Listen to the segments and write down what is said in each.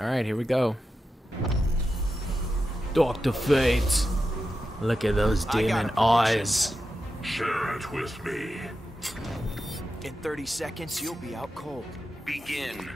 Alright, here we go. Dr. Fate. Look at those demon eyes. Share it with me. In 30 seconds, you'll be out cold. Begin.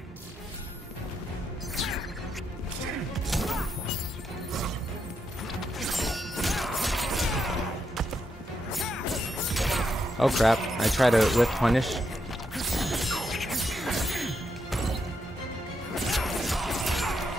Oh crap, I try to whip punish.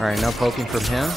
Alright, no poking from him.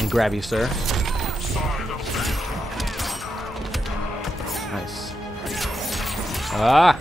And grab you, sir. Nice. Ah!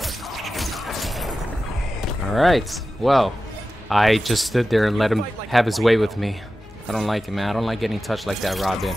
Alright, well, I just stood there and let him have his way with me. I don't like it, man. I don't like getting touched like that, Robin.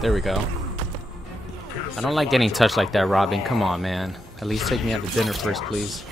There we go. I don't like getting touched like that, Robin. Come on, man. At least take me out to dinner first, please.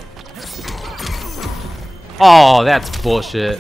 Oh, that's bullshit.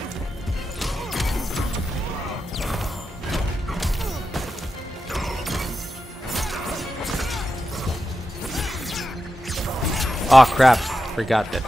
Oh, crap. Forgot that.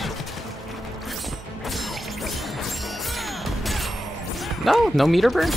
No, no meter burn?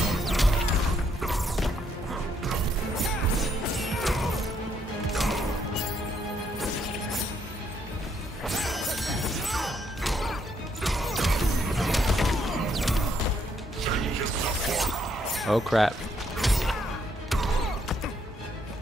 Oh crap.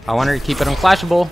I wanted to keep it unclashable.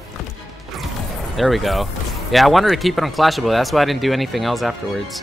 There we go. Yeah, I wanted to keep it unclashable. That's why I didn't do anything else afterwards.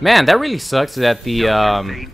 Man, that really sucks that the um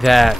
that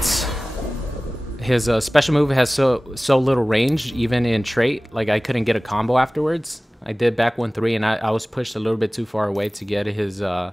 his uh, special move has so so little range even in trait. Like I couldn't get a combo afterwards. I did back one three and I, I was pushed a little bit too far away to get his uh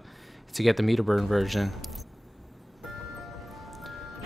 to get the meter burn version.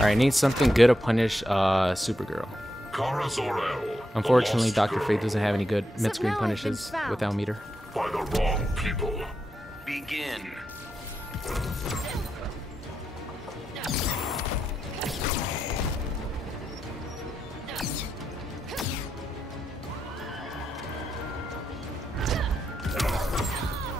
Alright, need something good to punish uh Supergirl. Kara Unfortunately, the lost Dr. Fate doesn't have any good mid-screen Somehow it's punishes found. without meter. By the wrong people. Begin.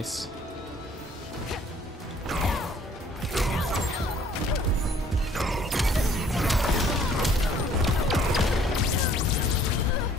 Nice.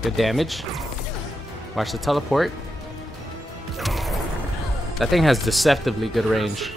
Good damage. Watch the teleport. That thing has deceptively good range.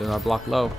Did not block low.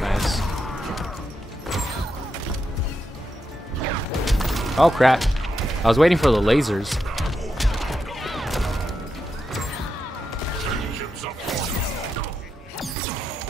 Nice. Oh crap. I was waiting for the lasers.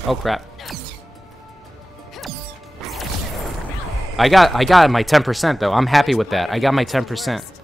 Oh crap. I got I got my 10% though. I'm happy with that. I got my 10%.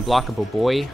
Unblockable boy.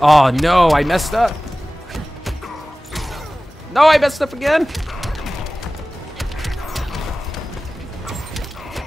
Oh no, I messed up. No, I messed up again.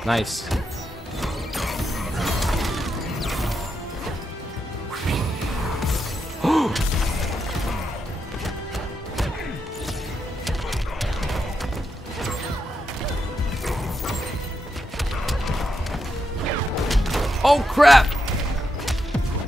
Nice. Crap!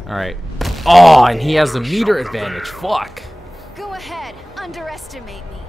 Alright. Oh, and he has the meter advantage. Fuck. Go ahead, underestimate me.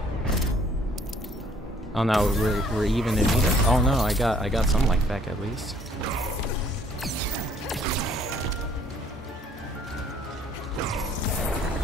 Oh no, we're, we're even in meter. Oh no, I got I got some life back at least.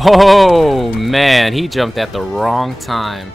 Oh man, he jumped at the wrong time.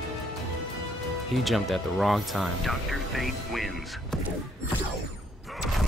He jumped at the wrong time. Dr. Fate wins.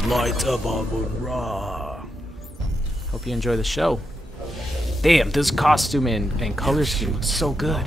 Light up Amun Ra. Hope you enjoy the show. Damn, this costume and, and color scheme looks so good.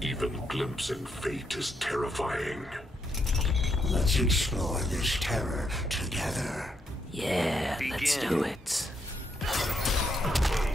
Even glimpsing fate is terrifying. Let's explore this terror together. Yeah, let's do it.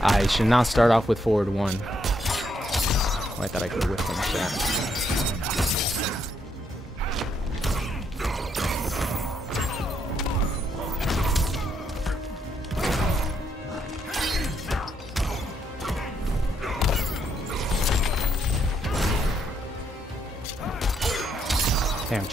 I should not start off with forward one. Oh, I thought I could whip finish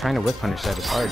trying to whip punish that is hard.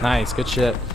Nice, good shit.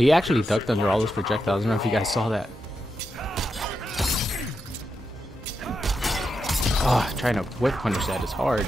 He actually ducked under all those projectiles. I don't know if you guys saw that. Ah, trying to whip punish that is hard.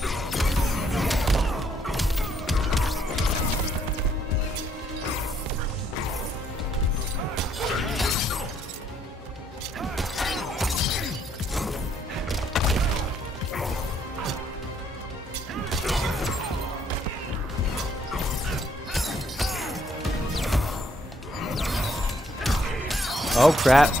Oh crap.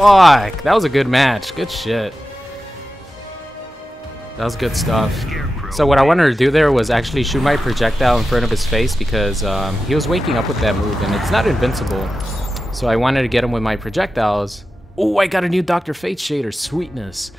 Fuck. That was a good match. Good shit. That was good stuff. So what I wanted to do there was actually shoot my projectile in front of his face because um, he was waking up with that move and it's not invincible. So I wanted to get him with my projectiles. Oh, I got a new Dr. Fate shader. Sweetness.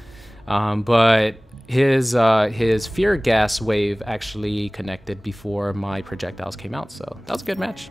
Um, but his uh, his fear gas wave actually connected before my projectiles came out. So that was a good match.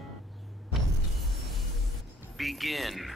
Begin.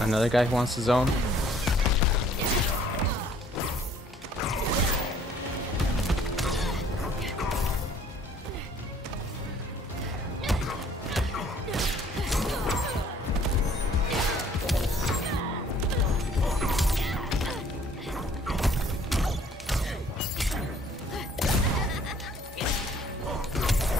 Another guy who wants his own.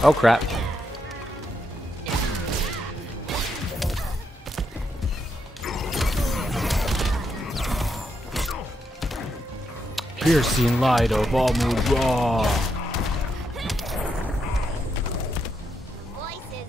Oh crap. Piercing light of Amun Ra.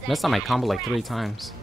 Messed up my combo like three times.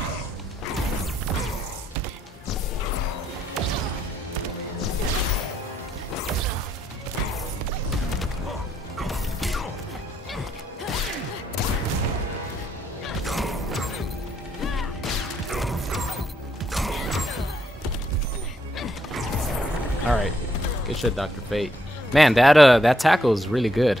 Good shit, Doctor Fate. Man, that uh, that tackle is really good.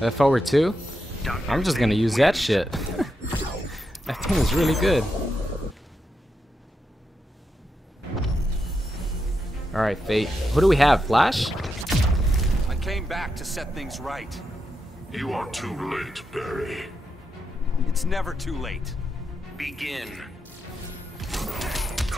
That forward two. Dr. I'm just gonna use that shit. that thing is really good. All right, Fate. Who do we have? Flash? I came back to set things right. You are too late, Barry. It's never too late. Begin.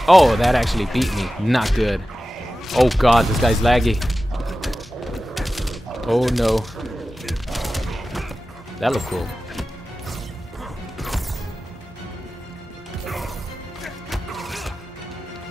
Oh, that actually beat me. Not good. Oh god, this guy's laggy. Oh no. That looked cool.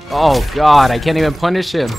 Oh god, I can't even punish him.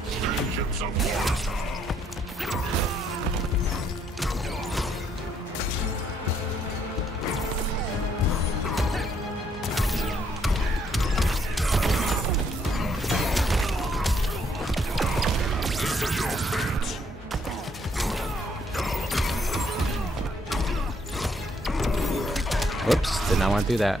Oops, did not want to do that.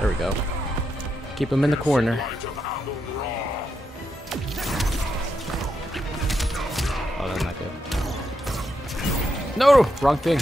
There we go. Keep him in the corner. Oh, that's not good. No! Wrong thing.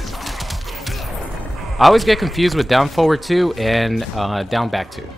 I always get confused with down forward two and uh, down back two.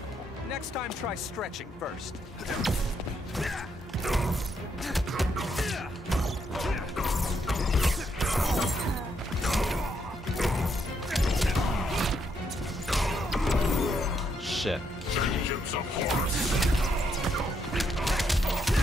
Next time, try stretching first.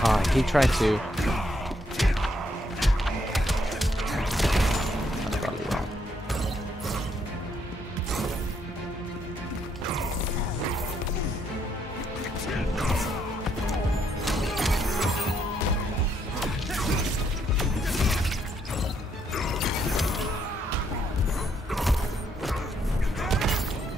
Oh, keep trying to.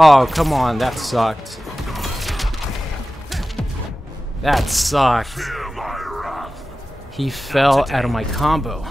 Oh, come on, that sucked. That sucked. Fear my wrath. He fell out of my combo.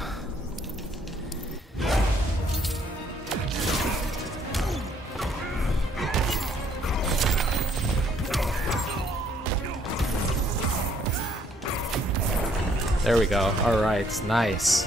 There we go. Alright, nice.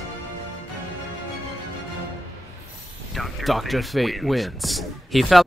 Dr. Dr. Fate wins. He fell.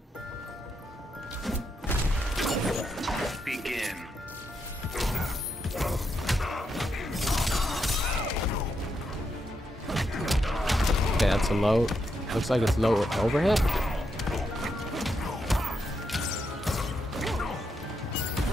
Looks like it's low overhead.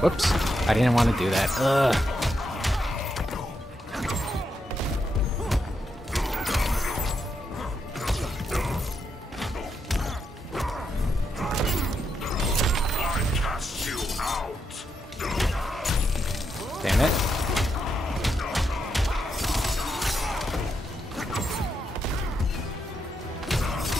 Whoops. I didn't want to do that. Ugh.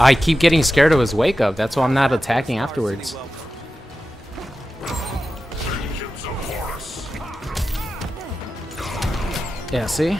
I keep getting scared of his wake up. That's why I'm not attacking afterwards. Yeah, see?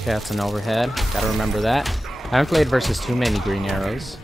Okay, that's an overhead. Gotta remember that. I haven't played versus too many green arrows.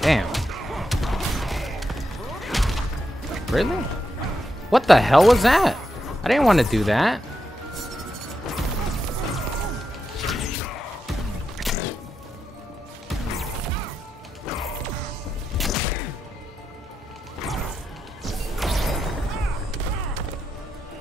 Damn. Really? What the hell was that? I didn't want to do that.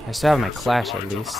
I still have my clash at least.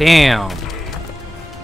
Damn.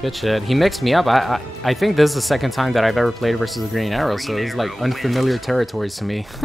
Good shit. He mixed me up. I, I I think this is the second time that I've ever played versus the Green Arrow, so it's like unfamiliar territories to me.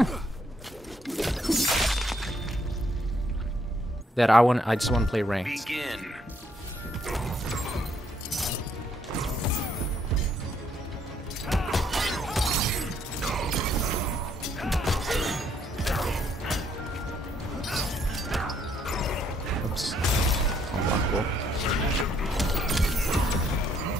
that I want. I just want to play ranked.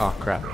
Oh crap.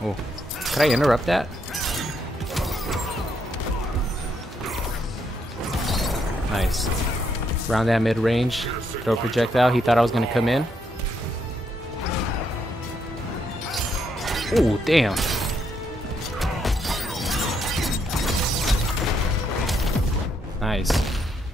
Oh, could I interrupt that? Nice. Round that mid range. Throw projectile. He thought I was gonna come in. Ooh, damn. Nice.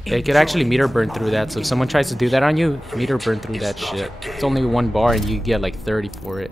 They could actually meter burn through that, so if someone tries to do that on you, meter burn through that shit. It's only one bar and you get like 30 for it.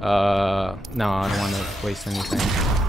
Uh, no, I don't want to waste anything.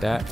That.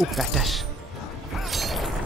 Ooh.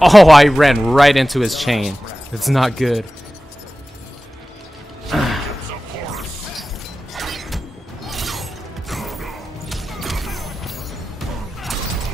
Oh, I ran right into his chain. It's not good.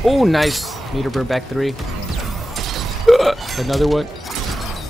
Oh, nice. Meter back three. Another one.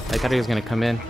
I thought he was gonna come in.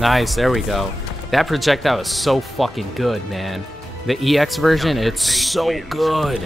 Nice, there we go. That projectile is so fucking good, man. The EX version, it's so good.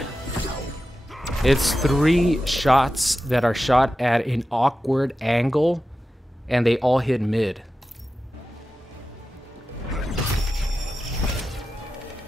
It's three shots that are shot at an awkward angle, and they all hit mid.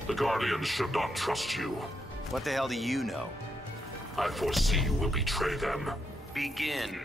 The Guardians should not trust you. What the hell do you know? I foresee you will betray them. Begin.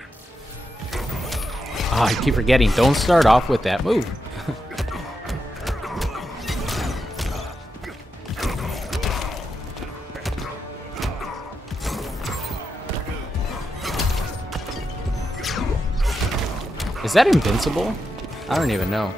Ah, I keep forgetting. Don't start off with that move. Is that invincible? I don't even know.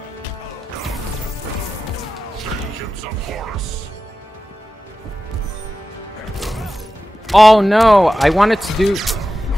Oh no! I wanted to do.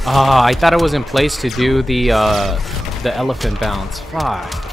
Ah, I thought it was in place to do the uh, the elephant bounce. Fuck.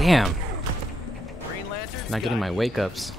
Damn. Not getting my wake ups.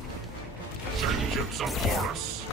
Vengeance of Horus.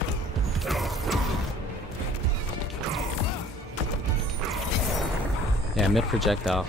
Yeah, mid projectile.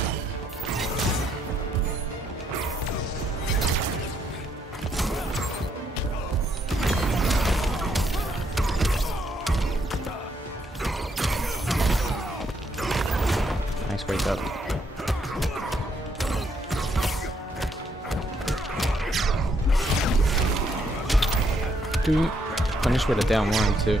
With a down one too.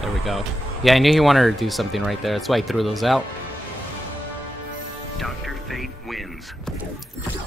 There we go. Yeah, I knew he wanted to do something right there. That's why I threw those out.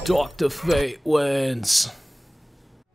Dr. Fate wins.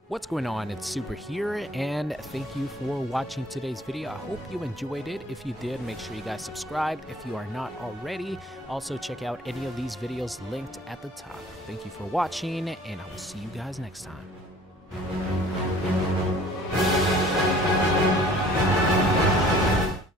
What's going on? It's Super here, and thank you for watching today's video. I hope you enjoyed it. If you did, make sure you guys subscribed if you are not already. Also, check out any of these videos linked at the top. Thank you for watching, and I will see you guys next time.